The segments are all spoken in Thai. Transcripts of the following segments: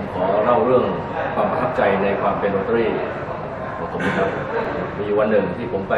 ผมขอเล่าเรื่องความประทับใจในความเป็นโรตารี่ของผมนะครับ มีวันหนึ่งที่ผมไป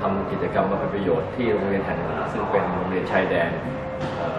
ทำกิจกรรมมาเป็นประโยชน์ที่โรงเรียนแห่งหนึ่งซึ่งเป็นโรงเรียนชายแดน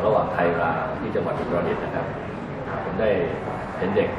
ระหว่างไทยลาวที่จังหวัดอุตรดิตถ์นะครับ ผมได้เห็นเด็ก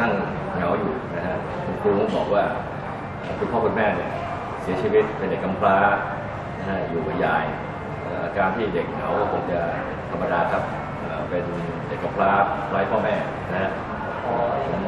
นั่งเหงาอยู่นะฮะคุณครูบอกว่าเอ่อคุณพ่อคุณแม่เนี่ยเสียชีวิตเป็นเด็กกำพร้านะฮะอยู่กับยายอาการที่เด็กเหงาก็คงจะธรรมดาครับ เด็กกำพร้าไร้พ่อแม่นะฮะผม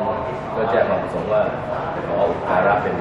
ก็แจ้งความประสงค์ว่าจะขออุปการะเป็น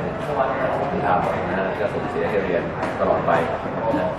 เป็นธรรมนะฮะก็ส่งเสียให้เรียนตลอดไปนะ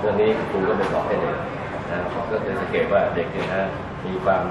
เรื่องนี้ครูก็ไปบอกให้เด็กนะก็จะสังเกตว่าเด็กเนี่ยนะมีความ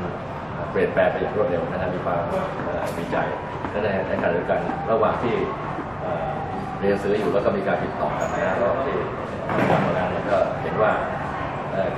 เปลี่ยนแปลงไปอย่างรวดเร็วนะครับมีความมีใจและในในขณะเดียวกันระหว่างที่เรียนหนังสืออยู่แล้วก็มีการติดต่อกันนะแล้วที่ทำงานเนี่ยก็เห็นว่า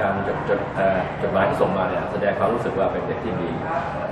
การจดจดจดหมายที่ส่งมาเนี่ยแสดงความรู้สึกว่าเป็นเด็กที่มี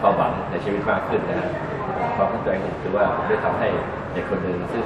ความหวังในชีวิตมากขึ้นนะฮะความเข้าใจผมคือว่าได้ทำให้เด็กคนหนึ่งซึ่ง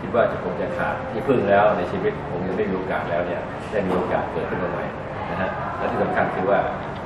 คิดว่าจะคงจะขาดที่พึ่งแล้วในชีวิตคงจะไม่มีโอกาสแล้วเนี่ยได้มีโอกาสเกิดขึ้นมาใหม่นะฮะและที่สำคัญคือว่า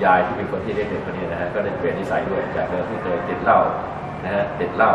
ยายที่เป็นคนที่เลี้ยงเด็กคนนี้นะฮะก็ได้เปลี่ยนนิสัยด้วยจากเดิมที่เคยติดเหล้านะฮะติดเหล้า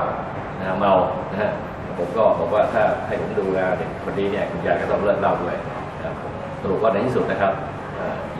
นะฮะเมานะฮะผมก็บอกว่าถ้าให้ผมดูแลเด็กคนนี้เนี่ยคุณยายก็ต้องเลิกเหล้าด้วยนะสรุปว่าในที่สุดนะครับ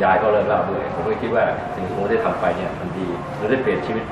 ยายก็เลิกเล่าด้วยผมก็คิดว่าสิ่งที่ผมได้ทำไปเนี่ยมันดีมันได้เปลี่ยนชีวิต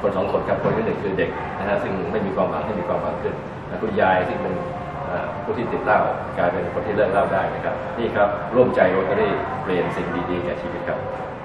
คนสองคนครับคนที่หนึ่งคือเด็กนะฮะซึ่งไม่มีความหวังให้มีความหวังขึ้นและคุณยายซึ่งเป็นผู้ที่ติดเหล้ากลายเป็นคนที่เลิกเหล้าได้นะครับ นี่ครับร่วมใจโรตารี่เปลี่ยนสิ่งดีๆแก่ชีวิตครับ